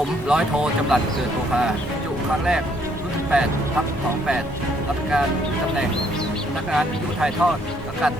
ผมร้อยโทจำรัดเกิดโภคาจุครั้งแรกรุ่นที่8ทับ28 รับการตำแหน่งนักงานวิทยุถ่ายทอดสังกัด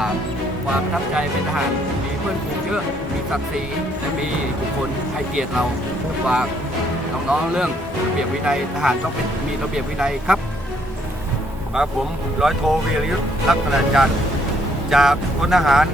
103ความประทับใจเป็นทหาร มีเพื่อนฝูงเยอะ มีศักดิ์ศรีและมีบุคคลให้เกียรติเราฝากน้องๆเรื่องระเบียบวินัยทหารต้องเป็นมีระเบียบวินัยครับครับผมร้อยโทวีรยุทธ์ลักษณะจันทร์จากพลทหาร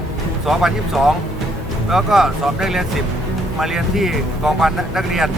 2022 แล้วก็สอบได้เรียน10 มาเรียนที่กองพันนักเรียน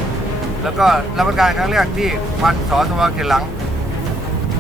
แล้วก็รับราชการครั้งแรกที่พันสอสวเขตหลัง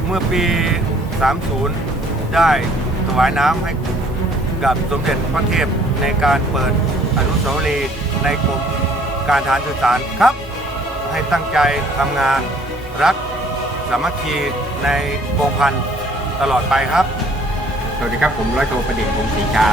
เมื่อปี 30 ได้ถวายน้ำให้กับสมเด็จพระเทพในการเปิดอนุสาวรีย์ในกรมการทหารสื่อสารครับ ให้ตั้งใจทำงานรักสามัคคีในกองพันตลอดไปครับ สวัสดีครับผมร้อยโทประดิษฐ์พงศรีชา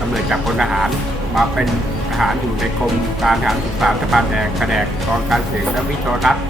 กำเนิดจากพลทหารมาเป็น ทหารอยู่ในกรมการทหารศึกษาสะพานแดงแผนกกองการเสียงและวิทยทัศน์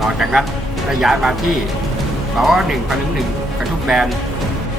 ต่อจากนั้นได้ย้ายมาที่สหนึ่งพันหนึ่งกระทุกแบน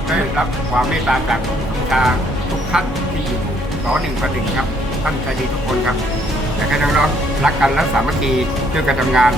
ได้รับความเมตตาจากผู้บัญชาทุกท่านที่อยู่สหนึ่งพันหนึ่งครับ ท่านใจดีทุกคนครับอยากให้น้องๆรักกันและสามัคคีช่วยกันทำงาน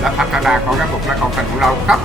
และพัฒนาของระบบและกองกันของเราครับ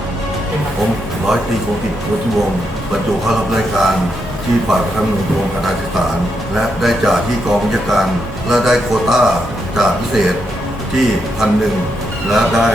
ผมร้อยตรีโคติโคติวงศ์บรรจุเข้ารับรายการ ที่ฝ่ายประคับหนุนกรมการศึกษาและได้จากที่กองวิชาการ และได้โคต้าจากพิเศษที่พันหนึ่งและได้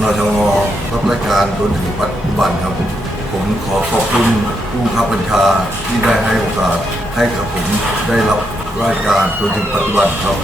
นชงรับรายการจนถึงปัจจุบันครับผมขอขอบคุณผู้บับบัญชาที่ได้ให้โอกาสให้กับผมได้รับรายการจนถึงปัจจุบันครับ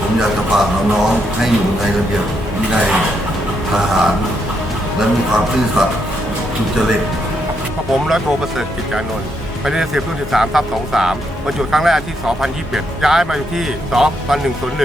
ผมอยากจะฝากน้องๆให้อยู่ในระเบียบวินัยทหาร และมีความซื่อสัตย์สุจริตผมร้อยโทประเสริฐกิจจานนท์ ไปเรียนเสียบรุ่น13ทับ23บรรจุครั้งแรกที่ 2021 ย้ายมาอยู่ที่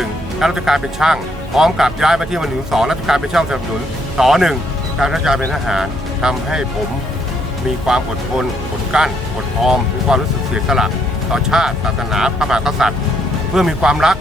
2101รับราชการเป็นช่าง พร้อมกับย้ายมาที่วันหนึ่งสองราชการเป็นช่างสนับสนุนสหนึ่งการราชการเป็นทหารทำให้ผมมีความอดทนอดกลั้นอดออม มีความรู้สึกเสียสละต่อชาติ ศาสนาพระมหากษัตริย์ เพื่อมีความรัก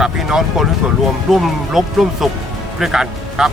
กับพี่น้องทุกคนทุกส่วนรวมร่วมรบร่วมสุขด้วยกันครับ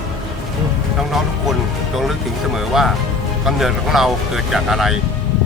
น้องๆทุกคนต้องนึกถึงเสมอว่ากำเนิดของเราเกิดจากอะไร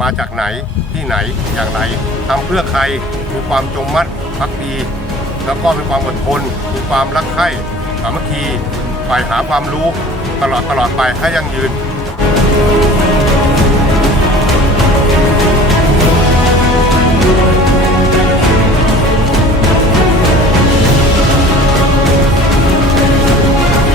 มาจากไหนที่ไหนอย่างไรทำเพื่อใครมีความจงมั่นพักดี แล้วก็มีความอดทนมีความรักใคร่สามัคคีฝ่ายหาความรู้ตลอดตลอดไปให้ยั่งยืน